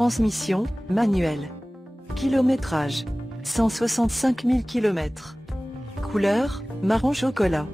Transmission, manuelle. Kilométrage, 165 000 km. Couleur, marron chocolat.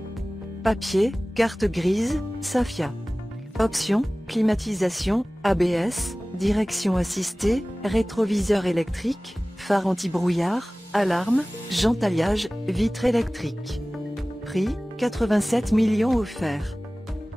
Papier, carte grise, Safia. Option, climatisation, ABS, direction assistée, rétroviseur électrique, phare anti-brouillard, alarme, jante alliage, vitre électrique. Prix, 87 millions offerts.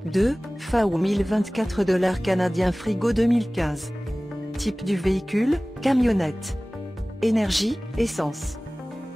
2. FAO 1024 dollars canadiens frigo 2015. Type du véhicule, camionnette. Énergie, essence.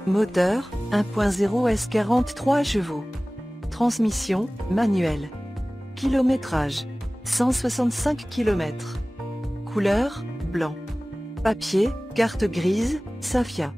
Moteur, 1.0 S 43 chevaux. Transmission, manuelle. Kilométrage, 165 km. Couleur, blanc. Papier, carte grise, Safia.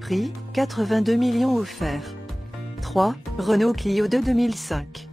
Prix, 82 millions offerts. 3. Renault Clio 2 2005.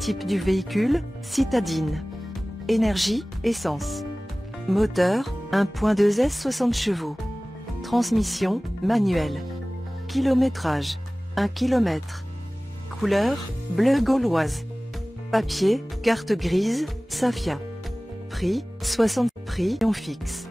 Type du véhicule, citadine. Énergie, essence. Moteur, 1.2 S 60 chevaux. Transmission, manuelle. Kilométrage, 1 km. Couleur, bleu gauloise. Papier, carte grise, Safia. Prix, 60 prix on fixe.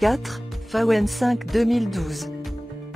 4. Fawen 5 2012.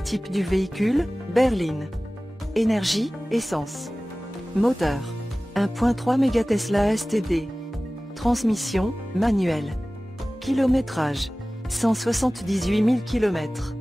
Type du véhicule, berline. Énergie, essence. Moteur. 1.3 méga Tesla STD. Transmission, manuelle. Kilométrage. 178 000 km.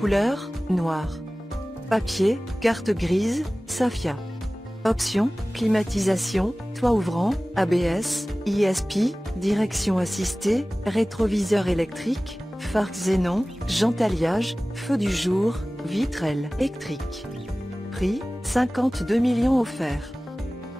Couleur, noir. Papier, carte grise, Safia. Option, climatisation, toit ouvrant, ABS, ISP, direction assistée, rétroviseur électrique, phare xénon, jante alliage, feu du jour, vitre électrique. Prix, 52 millions offerts.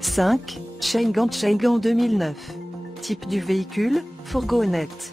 5. Shengan Shengan 2009. Type du véhicule, fourgonnette.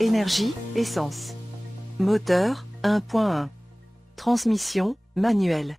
Énergie, essence. Moteur, 1.1. Transmission, manuelle.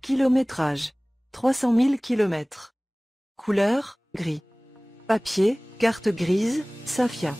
Kilométrage, 300 000 km. Couleur, gris. Papier, carte grise, Safia.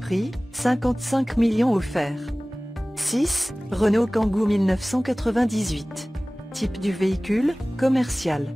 Prix, 55 millions offerts. 6. Renault Kangoo 1998. Type du véhicule, commercial.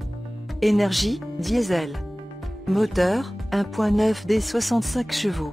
Énergie, diesel. Moteur, 1.9 D 65 chevaux.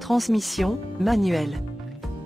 Transmission, manuelle.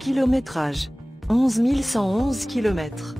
Kilométrage, 11 111 km.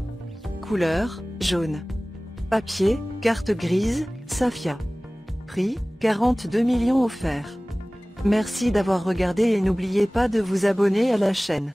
Couleur, jaune. Papier, carte grise, Safia. Prix, 42 millions offerts. Merci d'avoir regardé et n'oubliez pas de vous abonner à la chaîne.